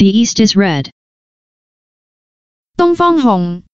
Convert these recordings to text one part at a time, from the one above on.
The east is red. 东方红，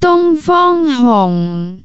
东方红。